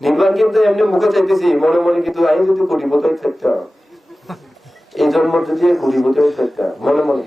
নির্বাণ কিন্তু এমনি মুখে চাইতেছি, মনে মনে কিন্তু আমি যদি কোটিপতি থাকতাম এই জন্ম যদি কোটিপতি থাকতাম মনে মনে।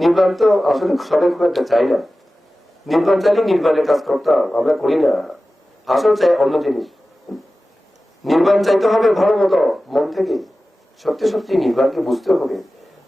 নির্বাণ তো আসলে সবাই খুব একটা চাই না। নির্বাণ চাইলে নির্বাণের কাজ করতাম আমরা করি না। আসল চাই অন্য জিনিস। নির্বাণ চাইতে হবে ভালো মতো, মন থেকে। সত্যি সত্যি নির্বাণকে বুঝতে হবে।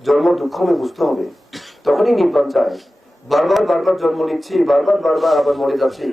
জন্ম দুঃখমে বুঝতে হবে। তখনই নির্বাণ চায়। বারবার বারবার জন্ম নিচ্ছি, বারবার বারবার আবার মরে যাচ্ছি।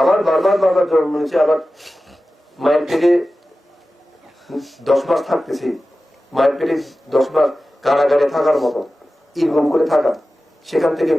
আবার বারবার বারবার জন্ম নিচ্ছি, আবার মায়ের পেটে দশ মাস থাকতেছি, মায়ের পেটে দশ মাস কারাগারে থাকার মতো এরকম করে থাকা। সেখান থেকে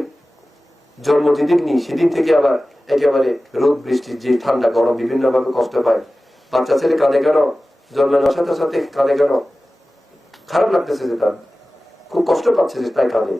জন্ম যেদিন সেদিন থেকে আবার একেবারে রোদ, বৃষ্টি, যে ঠান্ডা, গরম বিভিন্ন ভাবে কষ্ট পায়। বাচ্চা ছেলে কাঁদে কেন? জন্মানোর সাথে সাথে কাঁদে কেন? খারাপ লাগতেছে যে তার। খুব কষ্ট পাচ্ছে যে তাই কাঁদে।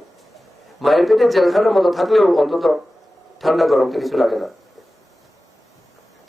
মায়ের পেটে জেলখানার মতো থাকলেও অন্তত ঠান্ডা, গরম তো কিছু লাগে না।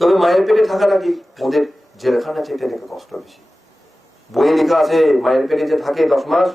তবে মায়ের পেটে থাকা নাকি? ওদের জেলখানা চেতে নাকি কষ্ট বেশি। বইয়ে লেখা আছে, মায়ের পেটে যে থাকে দশ মাস,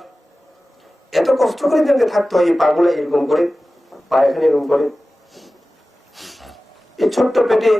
এত কষ্ট করে তাকে থাকতে হয়, এই পাগলে এরকম করে, পায়খানা এরকম করে। এই ছোট্ট পেটে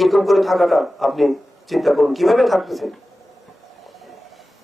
এরকম করে থাকাটা আপনি চিন্তা করুন, কীভাবে থাকতেছেন?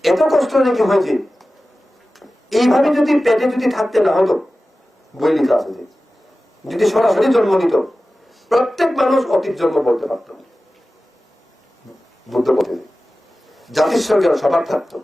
এত কষ্ট নাকি হয়েছে? এইভাবে যদি পেটে যদি থাকতে না হতো বই লেখা আছে যদি সরাসরি জন্ম নিত, প্রত্যেক অতীত জন্ম বলতে পারত। বুদ্ধ পথে। জাতিস্বর্গের সবার থাকতো।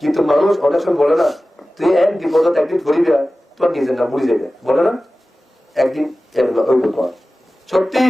কিন্তু মানুষ অনেক সময় বলে না, তুই এক বিপদত একদিন ধরিবে তোমার নিজের নাম ভুলে যাবে বলে না, একদিন এরকম ওই তোমার সত্যি,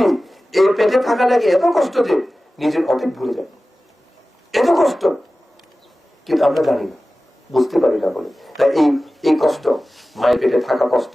এই পেটে থাকা লাগে এত কষ্ট যে নিজের অতীত ভুলে যায় এত কষ্ট। কিন্তু আমরা জানি না, বুঝতে পারি না বলে। তাই এই এই কষ্ট, মায়ের পেটে থাকা কষ্ট,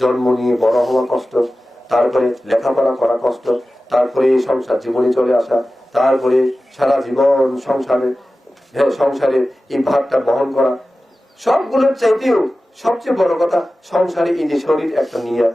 জন্ম নিয়ে বড় হওয়া কষ্ট তারপরে লেখাপড়া করা কষ্ট, তারপরে সংসার জীবনে চলে আসা, তারপরে সারা জীবন সংসারে সংসারে এই ভারটা বহন করা, সবগুলোর চাইতেও সবচেয়ে বড় কথা সংসারে এই যে শরীর একটা নিয়ে,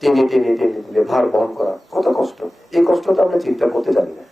টেনে টেনে টেনে টেনে ভার বহন করা, কত কষ্ট। এই কষ্টটা আমরা চিন্তা করতে জানি না,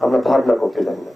আমরা ভাবনা করতে জানি না।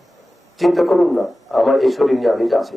চিন্তা করুন না, আমার এই শরীর নিয়ে আমি আছি।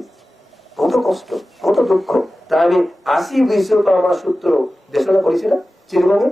কত কষ্ট, কত দুঃখ। তা আমি আশি বৈশ্ব আমার সূত্র, দেশনা করেছি না চিরবঙ্গে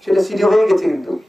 সেটা সিডি হয়ে গেছে কিন্তু।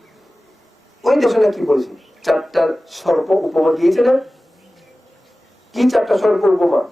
ওই দেশনা কি বলেছি? চারটার সর্প উপমা দিয়েছে না? কি চারটা সর্প উপমা?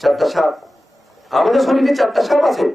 চারটা সাপ। আমাদের শরীরে চারটা সাপ আছে।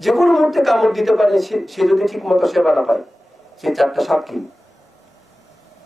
যে কোনো মুহূর্তে কামড় দিতে পারে, সে- সে যদি ঠিক মতো সেবা না পায়, সে চারটা সাপ কি?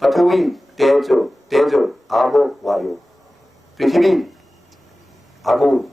পৃথিবী তেজ তেজ, আব, বায়ু। পৃথিবী, আগুন,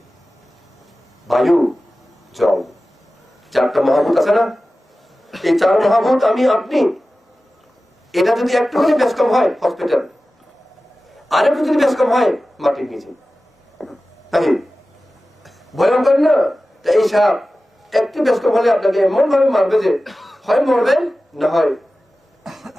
বায়ু, জল। চারটা মহাভূত আছে না? এই চার মহাভূত আমি, আপনি। এটা যদি একটুখানি ব্যস্কম হয় হসপিটাল আর একটু যদি ব্যস্কম হয়, মাটির নিচে। ভয়ঙ্কর না? তা এই সাপ, একটু ব্যস্কম হলে আপনাকে এমন ভাবে মারবে যে হয় মরবেন না হয়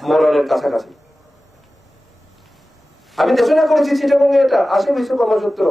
মরণের কাছাকাছি। আমি দেশনা করেছি চিটাগঙ্গে এটা আসে বিশ্ব সূত্র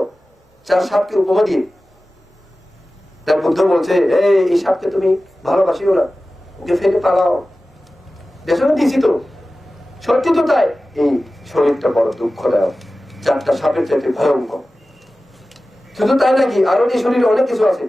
চার সাপকে উপমা দিয়ে। তার বুদ্ধ বলছে, এই সাপকে তুমি ভালোবাসিও না, ওকে ফেলে পালাও। দেশনা দিয়েছি তো। সত্যি তো তাই। এই শরীরটা বড় দুঃখদায়ক। চারটা সাপের চাইতে ভয়ঙ্কর। শুধু তাই নাকি আরও এই শরীরে অনেক কিছু আছে।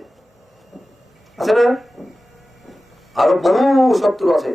আছে না? আরও বহু শত্রু আছে।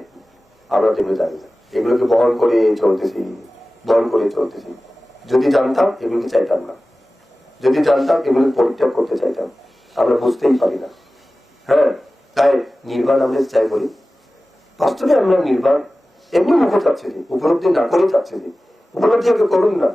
আমরা যেগুলো জানি না। এগুলোকে বহন করে চলতেছি, বহন করে চলতেছি। যদি জানতাম, এগুলোকে চাইতাম না। যদি জানতাম এগুলো পরিত্যাগ করতে চাইতাম। আমরা বুঝতেই পারি না। হ্যাঁ তাই নির্বাণ আমরা চাই বলি। বাস্তবে আমরা নির্বাণ এমনি মুখে চাচ্ছে যে উপলব্ধি না করে চাচ্ছে যে উপলব্ধি আগে করুন না।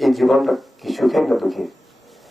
এই জীবনটা কি সুখের না দুঃখের?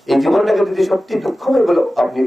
এই জীবনটাকে যদি সত্যি দুঃখময় বলে আপনি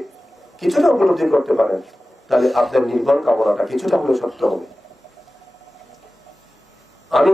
কিছুটা উপলব্ধি করতে পারেন, তাহলে আপনার নির্বাণ কামনাটা কিছুটা হলে সত্য হবে। আমি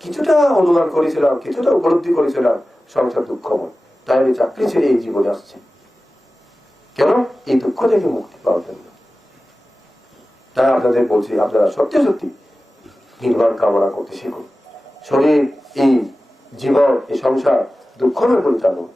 কিছুটা অনুমান করেছিলাম, কিছুটা উপলব্ধি করেছিলাম সংসার দুঃখময়। তাই আমি চাকরি ছেড়ে এই জীবনে আসছি। কেন? এই দুঃখ থেকে মুক্তি পাওয়ার জন্য। তাই আপনাদের বলছি, আপনারা সত্যি সত্যি নির্বাণ কামনা করতে শিখুন। শরীর, এই জীবন, এই সংসার দুঃখ হয়ে পরিচালন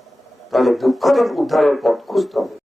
তাহলে দুঃখ থেকে উদ্ধারের পথ খুঁজতে হবে।